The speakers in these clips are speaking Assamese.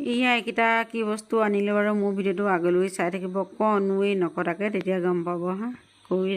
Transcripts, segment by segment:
এয়া এইকেইটা কি বস্তু আনিলোঁ বাৰু মোৰ ভিডিঅ'টো আগলৈ চাই থাকিব। কনোৱেই নকটাকৈ তেতিয়া গম পাব হা কৰি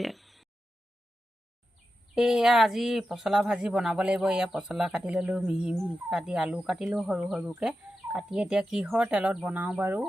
এয়া আজি পচলা ভাজি বনাব লাগিব এয়া পচলা কাটি ল'লোঁ মিহি মিহি কাটি আলু কাটিলোঁ সৰু সৰুকৈ। কাটি এতিয়া কিহৰ তেলত বনাওঁ বাৰু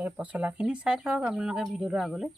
এই পচলাখিনি চাই থাকক আপোনালোকে ভিডিঅ'টো আগলৈ।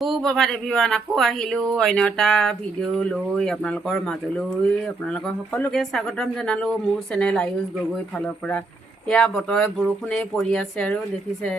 সুপ্ৰভাত এভিৱান আকৌ আহিলোঁ অন্য এটা ভিডিঅ' লৈ আপোনালোকৰ মাজলৈ। আপোনালোকৰ সকলোকে স্বাগতম জনালোঁ। মোৰ চেনেল আয়ুষ গগৈ ফালৰ পৰা। এয়া বতৰে বৰষুণেই পৰি আছে আৰু দেখিছে।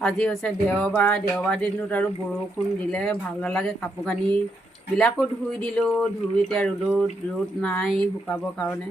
আজি হৈছে দেওবাৰ দেওবাৰ দিনটোত আৰু বৰষুণ দিলে ভাল নালাগে কাপোৰ কানিবিলাকো ধুই দিলোঁ ধুই এতিয়া ৰ'দত ৰ'দ নাই শুকাবৰ কাৰণে।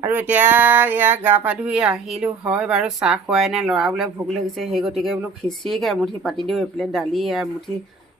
আৰু এতিয়া এয়া গা পা ধুই আহিলোঁ হয় বাৰু চাহ খোৱাই নাই ল'ৰা বোলে ভোক লাগিছে সেই গতিকে বোলো খিচিৰিকে এমুঠি পাতি দিওঁ এইফালে দালি এমুঠি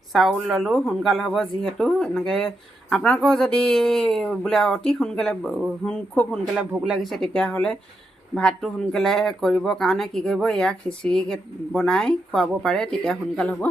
চাউল ল'লোঁ সোনকাল হ'ব যিহেতু এনেকৈ আপোনালোকেও যদি বোলে অতি সোনকালে সোন খুব সোনকালে ভোক লাগিছে তেতিয়াহ'লে ভাতটো সোনকালে কৰিবৰ কাৰণে কি কৰিব এয়া খিচিৰিকে বনাই খুৱাব পাৰে তেতিয়া সোনকাল হ'ব।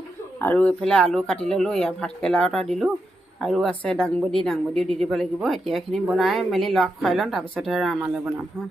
আৰু এইফালে আলু কাটি ল'লোঁ এয়া ভাতকেৰেলা এটা দিলোঁ। আৰু আছে দাংবডি দাংবডিও দি দিব লাগিব। এতিয়া এইখিনি বনাই মেলি ল'ৰাক খুৱাই ল'ম তাৰপিছতহে আমালৈ বনাম হা।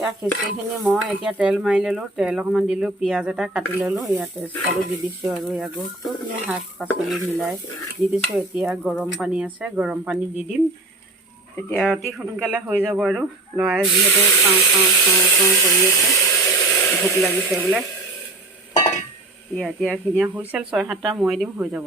এয়া খিচিৰিখিনি মই এতিয়া তেল মাৰি ল'লোঁ তেল অকণমান দিলোঁ পিঁয়াজ এটা কাটি ল'লোঁ এয়া তেজপাতো দি দিছোঁ আৰু এয়া গোটেইখিনি শাক পাচলি মিলাই দি দিছোঁ। এতিয়া গৰম পানী আছে গৰম পানী দি দিম। তেতিয়া অতি সোনকালে হৈ যাব আৰু। ল'ৰাই যিহেতু খাওঁ খাওঁ খাওঁ খাওঁ কৰি আছে ভোক লাগিছে বোলে। এয়া এতিয়া এইখিনি হুইচেল ছয় সাতটা মই দিম হৈ যাব।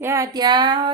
এয়া এতিয়া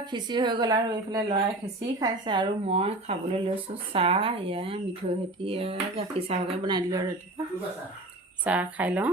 খিচিৰি হৈ গ'ল আৰু এইফালে ল'ৰাই খিচিৰি খাইছে আৰু মই খাবলৈ লৈছোঁ চাহ এয়া মিঠৈ সৈতে গাখীৰ চাহকে বনাই দিলোঁ আৰু ৰাতিপুৱা। চাহ খাই লওঁ।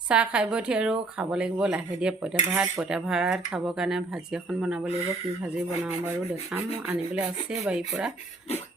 চাহ খাই উঠি আৰু খাব লাগিব লাহে দিয়ে পঁইতা ভাত। পঁইতা ভাত খাবৰ কাৰণে ভাজি এখন বনাব লাগিব। কি ভাজি বনাওঁ বাৰু দেখাম। আনিবলৈ আছে বাৰীৰ পৰা।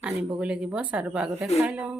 আনিবগৈ লাগিব। চাহটোৰ পৰা আগতে খাই লওঁ।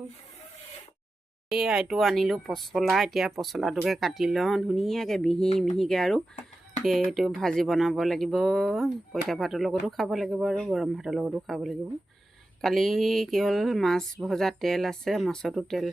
এই এইটো আনিলোঁ পচলা। এতিয়া পচলাটোকে কাটি লওঁ। ধুনীয়াকৈ মিহি মিহিকৈ আৰু সেইটো ভাজি বনাব লাগিব। পঁইতা ভাতৰ লগতো খাব লাগিব আৰু গৰম ভাতৰ লগতো খাব লাগিব। কালি কি হ'ল? মাছ ভজা তেল আছে। মাছতো তেল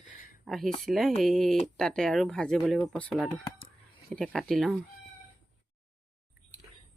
আহিছিলে সেই তাতে আৰু ভাজিব লাগিব পচলাটো। এতিয়া কাটি লওঁ।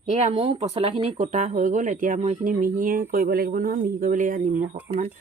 সেয়া মোৰ পচলাখিনি কটা হৈ গ'ল এতিয়া মই এইখিনি মিহিয়ে কৰিব লাগিব নহয় মিহি কৰিবলৈ ইয়াত নিমখ অকণমান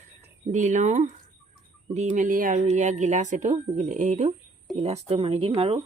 দি লওঁ। দি মেলি আৰু ইয়াৰ গিলাচ এইটো এইটো গিলাচটো মাৰি দিম আৰু।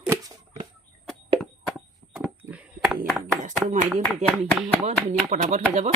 গেছটো মাৰি দিম তেতিয়া মিহি হ'ব ধুনীয়া পটাপট হৈ যাব।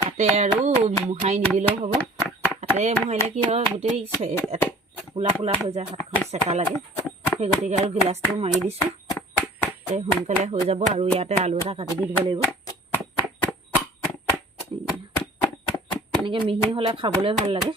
হাতে আৰু মোহাৰি নিদিলেও হ'ব। হাতে মোহাৰিলে কি হয় গোটেই কোলা কোলা হৈ যায় হাতখন চেকা লাগে। সেই গতিকে আৰু গিলাচটো মাৰি দিছোঁ। তে সোনকালে হৈ যাব আৰু ইয়াতে আলু এটা কাটি দি দিব লাগিব। এনেকৈ মিহি হ'লে খাবলৈ ভাল লাগে।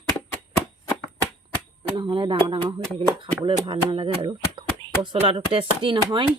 নহ'লে ডাঙৰ ডাঙৰ হৈ থাকিলে খাবলৈ ভাল নালাগে আৰু। পচলাটো টেষ্টি নহয়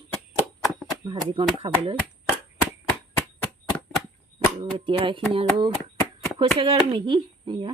ভাজিকণ খাবলৈ। আৰু এতিয়া এইখিনি আৰু হৈছেগৈ আৰু মিহি এয়া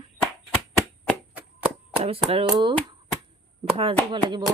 তাৰপিছত আৰু ভাজিব লাগিব।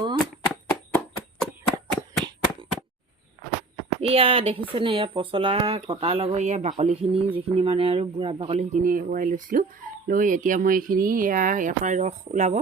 এয়া দেখিছেনে এয়া পচলা কটাৰ লগত এয়া বাকলিখিনি যিখিনি মানে আৰু বুঢ়া বাকলি সেইখিনি এৰুৱাই লৈছিলোঁ। লৈ এতিয়া মই এইখিনি এয়া ইয়াৰ ৰস ওলাব।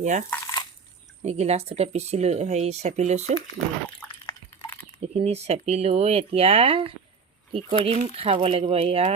এয়া এই গিলাচটোতে পিচি লৈ হেৰি চেপি লৈছোঁ। এইখিনি চেপি লৈ এতিয়া কি কৰিম খাব লাগিব। এয়া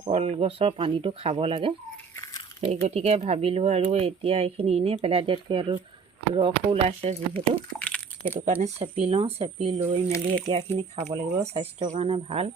কলগছৰ পানীটো খাব লাগে। সেই গতিকে ভাবিলোঁ আৰু এতিয়া এইখিনি এনেই পেলাই দিয়াতকৈ আৰু ৰসো ওলাইছে যিহেতু। সেইটো কাৰণে চেপি লওঁ চেপি লৈ মেলি এতিয়া এইখিনি খাব লাগিব স্বাস্থ্যৰ কাৰণে ভাল।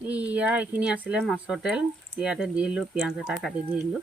ইয়াৰ এইখিনি আছিলে মাছৰ তেল। ইয়াতে দিলোঁ পিঁয়াজ এটা কাটি দিলোঁ।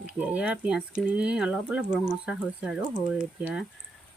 এতিয়া ইয়াৰ পিঁয়াজখিনি অলপ অলপ ৰঙচা হৈছে আৰু হৈ এতিয়া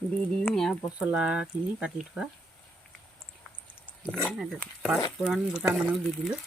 দি দিম এয়া পচলাখিনি কাটি থোৱা। পাঁচফোৰণ দুটামানো দি দিলোঁ।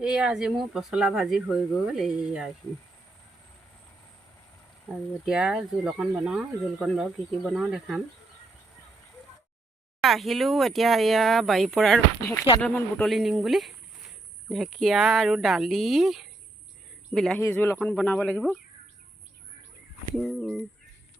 এয়া আজি মোৰ পচলা ভাজি হৈ গ'ল এইয়া এইখিনি আৰু এতিয়া জোল অকণ বনাওঁ জোলকণ বাৰু কি কি বনাওঁ দেখাম। আহিলোঁ এতিয়া এয়া বাৰীৰ পৰা ঢেকীয়া দুটামান বুটলি নিম বুলি। ঢেকীয়া আৰু দালি বিলাহী জোল অকণ বনাব লাগিব।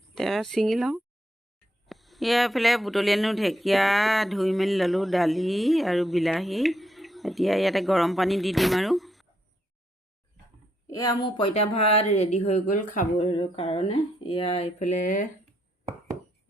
এতিয়া ছিঙি লওঁ। এয়া এইফালে বুটলি আনিলোঁ ঢেকীয়া ধুই মেলি ল'লোঁ দালি আৰু বিলাহী। এতিয়া ইয়াতে গৰম পানী দি দিম আৰু। এয়া মোৰ পঁইতা ভাত ৰেডি হৈ গ'ল খাবৰ কাৰণে। এয়া এইফালে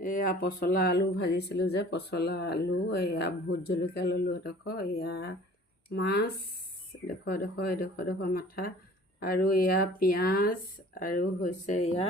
এয়া পচলা আলু ভাজিছিলোঁ যে পচলা আলু এয়া ভোট জলকীয়া ল'লোঁ এডোখৰ এয়া মাছ এডোখৰ এডোখৰ এডোখৰ এডোখৰ মাথা আৰু এয়া পিঁয়াজ আৰু হৈছে এয়া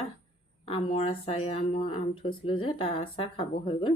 আমৰ আচাৰ এয়া আমৰ আম থৈছিলোঁ যে তাৰ আচাৰ খাব হৈ গ'ল।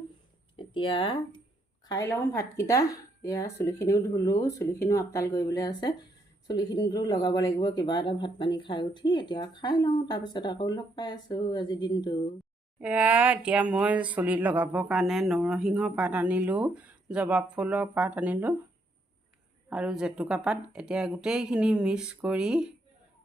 এতিয়া খাই লওঁ ভাতকেইটা। এয়া চুলিখিনিও ধুলোঁ চুলিখিনিও আপতাল কৰিবলৈ আছে। চুলিখিনিতো লগাব লাগিব কিবা এটা ভাত পানী খাই উঠি এতিয়া খাই লওঁ তাৰপিছত আকৌ লগ পাই আছোঁ আজিৰ দিনটো। এয়া এতিয়া মই চুলিত লগাবৰ কাৰণে নৰসিংহ পাত আনিলোঁ জবা ফুলৰ পাত আনিলোঁ আৰু জেতুকা পাত এতিয়া গোটেইখিনি মিক্স কৰি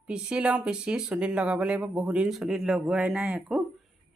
পিচি লওঁ পিচি চুলিত লগাব লাগিব বহুদিন চুলিত লগোৱাই নাই একো।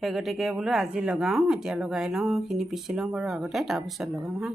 সেই গতিকে বোলো আজি লগাওঁ এতিয়া লগাই লওঁ এইখিনি পিচি লওঁ বাৰু আগতে তাৰপিছত লগাম হা।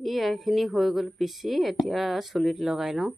ই এইখিনি হৈ গ'ল পিচি এতিয়া চুলিত লগাই লওঁ।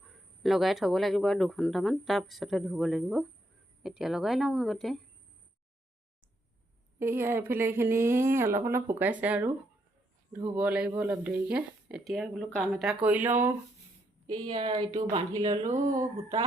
লগাই থ'ব লাগিব আৰু দুঘণ্টামান তাৰপিছতে ধুব লাগিব। এতিয়া লগাই লওঁ আগতে। এইয়া এইফালে এইখিনি অলপ অলপ শুকাইছে আৰু। ধুব লাগিব অলপ দেৰিকৈ। এতিয়া বোলো কাম এটা কৰি লওঁ। এইয়া এইটো বান্ধি ল'লোঁ সূতা।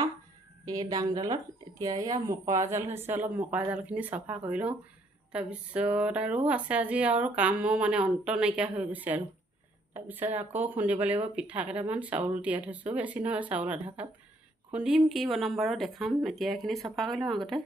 এই ডাংডালত এতিয়া এয়া মকৰা জাল হৈছে অলপ মকৰা জালখিনি চফা কৰি লওঁ। তাৰপিছত আৰু আছে আজি আৰু কামৰ মানে অন্ত নাইকিয়া হৈ গৈছে আৰু। তাৰপিছত আকৌ খুন্দিব লাগিব পিঠা কেইটামান চাউল তিয়াই থৈছোঁ। বেছি নহয় চাউল আধা কাপ। খুন্দিম কি বনাম বাৰু দেখাম। এতিয়া এইখিনি চফা কৰি লওঁ আগতে।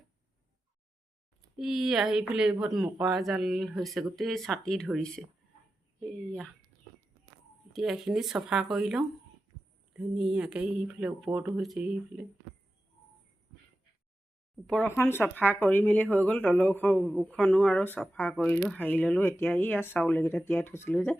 ই আহি পেলাই এইবোৰত মকৰা জাল হৈছে গোটেই ছাটি ধৰিছে। এইয়া এতিয়া এইখিনি চফা কৰি লওঁ। ধুনীয়াকৈ এইফালে ওপৰতো হৈছে এইফালে। ওপৰখন চফা কৰি মেলি হৈ গ'ল তলৰখনো আৰু চফা কৰিলোঁ সাৰি ল'লোঁ। এতিয়া এই চাউল এইকেইটা তিয়াই থৈছিলোঁ যে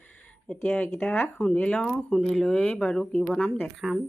এতিয়া এইকেইটা খুন্দি লওঁ খুন্দি লৈ বাৰু কি বনাম দেখাম।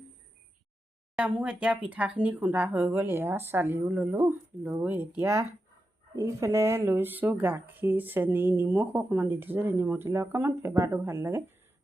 মোৰ এতিয়া পিঠাখিনি খুন্দা হৈ গ'ল এয়া চালিও ল'লোঁ লৈ এতিয়া এইফালে লৈছোঁ গাখীৰ চেনি নিমখ অকণমান দি থৈছোঁ নিমখ দিলে অকণমান ফ্লেভাৰটো ভাল লাগে।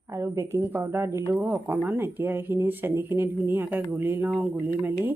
আৰু বেকিং পাউডাৰ দিলোঁ অকণমান এতিয়া এইখিনি চেনিখিনি ধুনীয়াকৈ গুলি লওঁ গুলি মেলি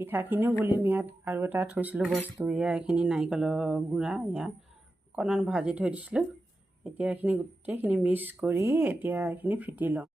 পিঠাখিনিও গুলিম ইয়াত আৰু এটা থৈছিলোঁ বস্তু এয়া এইখিনি নাৰিকলৰ গুড়া এয়া অকণমান ভাজি থৈ দিছিলোঁ। এতিয়া এইখিনি গোটেইখিনি মিক্স কৰি এতিয়া এইখিনি ফিটি লওঁ।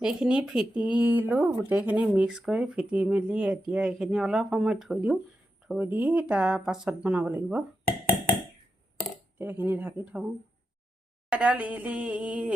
এইখিনি ফিটিলোঁ গোটেইখিনি মিক্স কৰি ফিটি মেলি এতিয়া এইখিনি অলপ সময় থৈ দিওঁ। থৈ দি তাৰ পাছত বনাব লাগিব। এইখিনি ঢাকি থওঁ। এডাল ইলি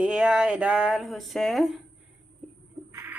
এয়া এডাল হৈছে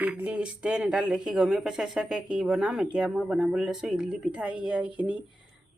ইডলি ষ্টেণ্ড এডাল দেখি গমেই পাইছে চাগে কি বনাম? এতিয়া মই বনাবলৈ লৈছোঁ ইডলি পিঠা এইখিনি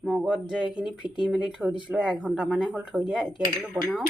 মগত যে এইখিনি ফিটি মেলি থৈ দিছিলোঁ এঘণ্টামানে হ'ল থৈ দিয়া এতিয়া বোলো বনাওঁ।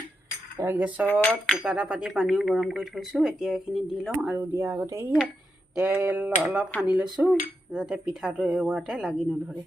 গেছত কুকাৰ এটা পাতি পানীও গৰম কৰি থৈছোঁ এতিয়া এইখিনি দি লওঁ আৰু দিয়াৰ আগতে ইয়াত তেল অলপ সানি লৈছোঁ যাতে পিঠাটো এৰুৱাতে লাগি নধৰে।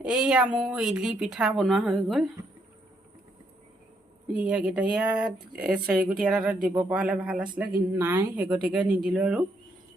এইয়া মোৰ ইডলি পিঠা বনোৱা হৈ গ'ল। ইয়াকেইটা ইয়াত চেৰিগুটি এটা তাত দিব পৰা হ'লে ভাল আছিলে কিন্তু নাই সেই গতিকে নিদিলোঁ আৰু।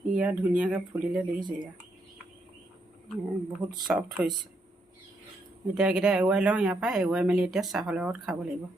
ইয়াত ধুনীয়াকৈ ফুলিলে দেখিছে ইয়াত বহুত চফ্ট হৈছে। এতিয়া এইকেইটা এৰুৱাই লওঁ ইয়াৰ পৰা এৰুৱাই মেলি এতিয়া চাহৰ লগত খাব লাগিব।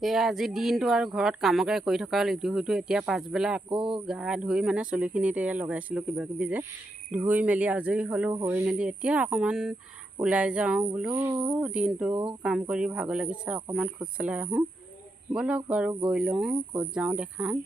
এয়া আজি দিনটো আৰু ঘৰত কামকে কৰি থকা হ'ল ইটো সিটো এতিয়া পাছবেলা আকৌ গা ধুই মানে চুলিখিনিতে লগাইছিলোঁ কিবা কিবি যে। ধুই মেলি আজৰি হ'লোঁ হৈ মেলি এতিয়া অকণমান ওলাই যাওঁ বোলো দিনটো কাম কৰি ভাগৰ লাগিছে অকণমান খোজ চলাই আহোঁ। ব'লক বাৰু গৈ লওঁ ক'ত যাওঁ দেখাম।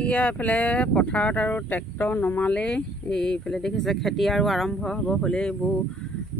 এয়া এইফালে পথাৰত আৰু ট্ৰেক্টৰ নমালেই। এইফালে দেখিছে খেতি আৰু আৰম্ভ হ'ব হ'লেই এইবোৰ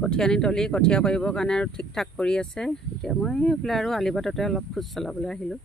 কঠীয়া তলি কঠীয়া পাৰিবৰ কাৰণে আৰু ঠিক ঠাক কৰি আছে। এতিয়া মই এইফালে আৰু আলিবাটতে অলপ খোজ চলাবলৈ আহিলোঁ।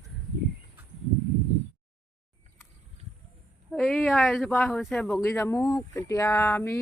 এইয়া এজোপা হৈছে বগী জামুক। এতিয়া আমি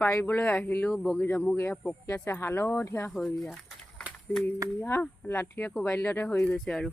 পাৰিবলৈ আহিলোঁ। বগী জামুক এয়া পকি আছে হালধীয়া হৈ এয়া লাঠিয়ে কোবাই দিলতে হৈ গৈছে আৰু।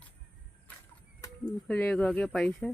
এইফালে এগৰাকীয়ে পাৰিছে।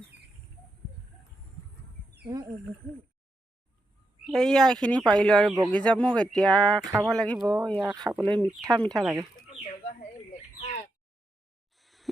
এইয়া এইখিনি পাৰিলোঁ আৰু। বগী জামুক এতিয়া খাব লাগিব। এয়া খাবলৈ মিঠা মিঠা লাগে।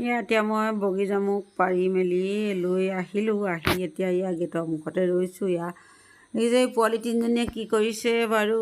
এয়া এতিয়া মই বগী জামুক পাৰি মেলি লৈ আহিলোঁ, আহি এতিয়া ইয়াৰ গেটৰ মুখতে ৰৈছোঁ ইয়াৰ এই যে পোৱালি তিনিজনীয়ে কি কৰিছে বাৰু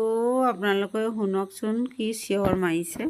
আপোনালোকে শুনকচোন, কি চিঞৰ মাৰিছে।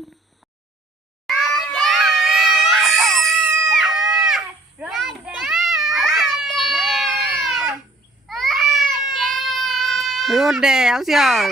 ৰ'দ দে আৰু চিঞৰ।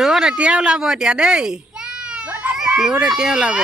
ৰ'দ এতিয়া ওলাব এতিয়া দেই। পিওর এতিয়া ওলাব?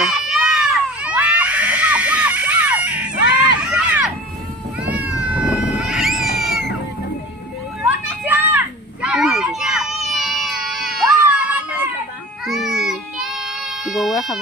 গৰুৱে খাব।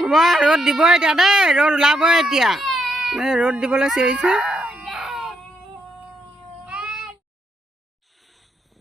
হ'ব ৰ'দ দিব এতিয়া দেই ৰ'দ ওলাব এতিয়া। ৰ'দ দিবলৈ চিঞৰিছে।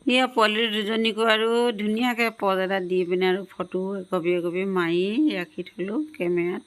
সেয়া পোৱালি দুজনীকো আৰু ধুনীয়াকৈ পজ এটা দি পিনে আৰু ফটো একপি একপি মাৰি ৰাখি থ'লোঁ কেমেৰাত।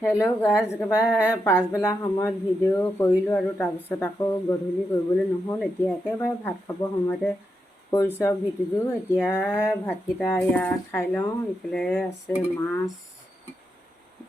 হেল্ল' গাজ একেবাৰে পাছবেলা সময়ত ভিডিঅ' কৰিলোঁ আৰু তাৰপিছত আকৌ গধূলি কৰিবলৈ নহ'ল এতিয়া একেবাৰে ভাত খাবৰ সময়তে কৰিছোঁ আৰু ভিডিঅ'টো। এতিয়া ভাতকেইটা ইয়াত খাই লওঁ ইফালে আছে মাছ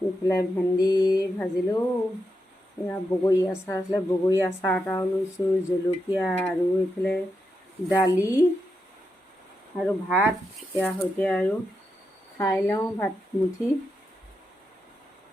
ইফালে ভেন্দি ভাজিলোঁ এয়া বগৰী আচাৰ আছিলে বগৰী আচাৰ এটাও লৈছোঁ জলকীয়া আৰু এইফালে দালি আৰু ভাত ইয়াৰ সৈতে আৰু খাই লওঁ ভাত মুঠি।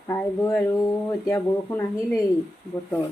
খাই বৈ আৰু এতিয়া বৰষুণ আহিলেই বতৰ।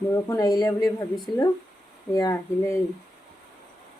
বৰষুণ এৰিলে বুলি ভাবিছিলোঁ এয়া আহিলেই।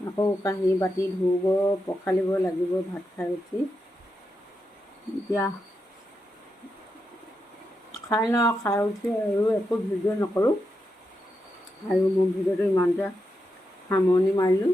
আকৌ কাঁহী বাতি ধুব পখালিব লাগিব ভাত খাই উঠি। এতিয়া খাই লওঁ খাই উঠি আৰু একো ভিডিঅ' নকৰোঁ। আৰু মোৰ ভিডিঅ'টো ইমানতে সামৰণি মাৰিলোঁ।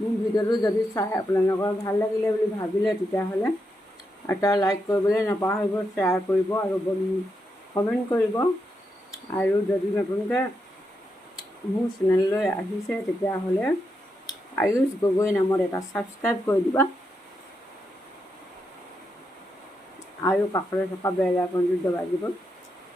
মোৰ ভিডিঅ'টো যদি চাই আপোনালোকৰ ভাল লাগিলে বুলি ভাবিলে তেতিয়াহ'লে এটা লাইক কৰিবলৈ নাপাহৰিব শ্বেয়াৰ কৰিব আৰু কমেণ্ট কৰিব। আৰু যদি নতুনকৈ মোৰ চেনেললৈ আহিছে তেতিয়াহ'লে আয়ুষ গগৈ নামত এটা ছাবস্ক্ৰাইব কৰি দিবা। আৰু কাষতে থকা বেল আইকনটো দবাই দিব।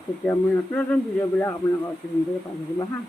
তেতিয়া মই নতুন নতুন ভিডিঅ'বিলাক আপোনালোকৰ অতি সোনকালে পাই থাকিব হা।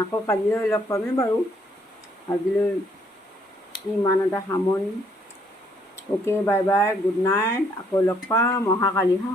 আকৌ কালিলৈ লগ পামেই বাৰু। আজিলৈ ইমান এটা সামৰণি। Okay bye bye good night আকৌ লগ পাম অহাকালি হা।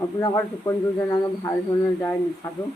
আপোনালোকৰ টোপনিটো যেন ভাল ধৰণে যায় নিশাটো।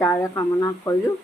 তাৰে কামনা কৰিলোঁ।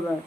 বাই।